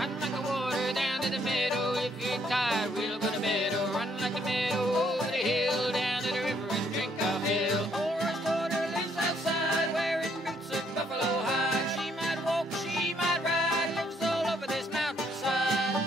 Run like the water down to the meadow. If you're tired, we'll go to meadow. Oh, run like the meadow over the hill, down to the river and drink our fill. Orange Porter lives outside, wearing boots of buffalo hide. She might walk, she might ride, lives all over this mountainside.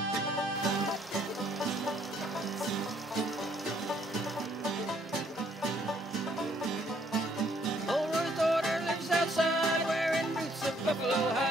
Orange Porter lives outside, wearing boots of buffalo hide.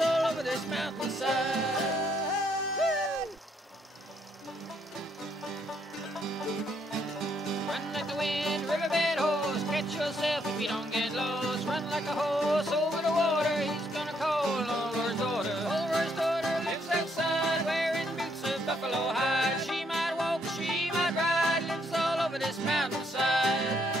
riverbed hose. Catch yourself if you don't get lost. Run like a horse over the water. He's gonna call on Lord's daughter. Old Lord's daughter lives outside wearing boots of buffalo hide. She might walk, she might ride. Lives all over this mountainside.